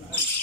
Right.